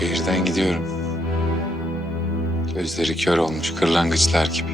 şehirden gidiyorum. Gözleri kör olmuş kırlangıçlar gibi.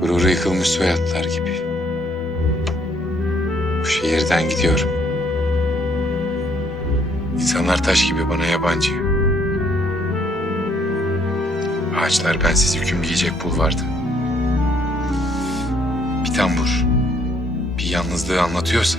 Gururu yıkılmış soyadlar gibi. Bu şehirden gidiyorum. İnsanlar taş gibi bana yabancı. Ağaçlar bensiz hüküm giyecek bulvarda. Bir tambur bir yalnızlığı anlatıyorsa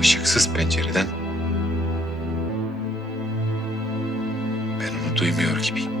ışıksız pencereden duymuyor gibiyim.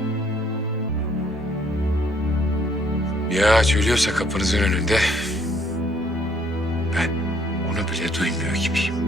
Bir ağaç ölüyorsa kapınızın önünde ben onu bile duymuyor gibiyim.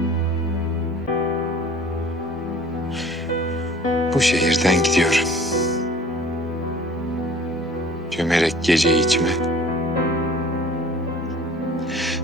Bu şehirden gidiyorum. Gömerek geceyi içime.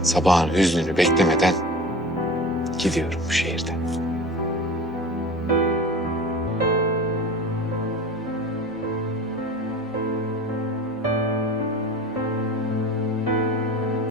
Sabahın hüznünü beklemeden gidiyorum bu şehirden.